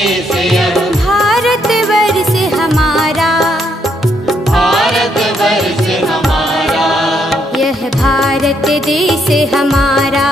देश हमारा।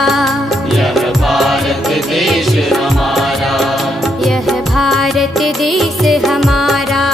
यह भारत देश हमारा।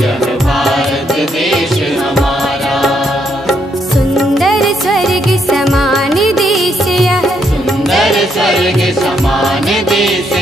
यह भारत देश हमारा। सुंदर स्वर्ग समान देश यह। सुंदर स्वर्ग समान देश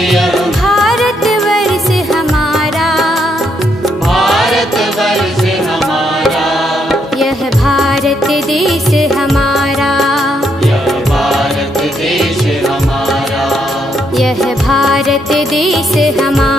भारत देश हमारा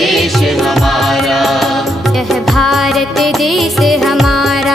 देश हमारा। यह भारत देश हमारा।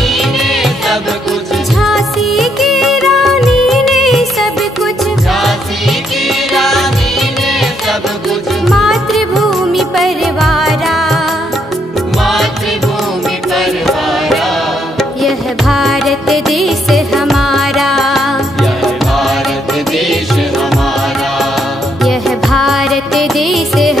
देश है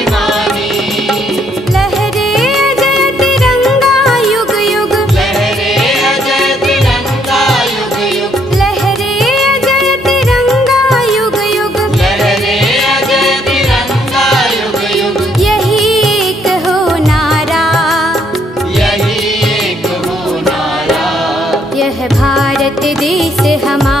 हमारे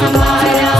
हमारा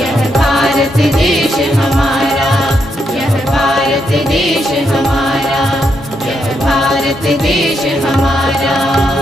यह भारत देश हमारा यह भारत देश हमारा यह भारत देश हमारा।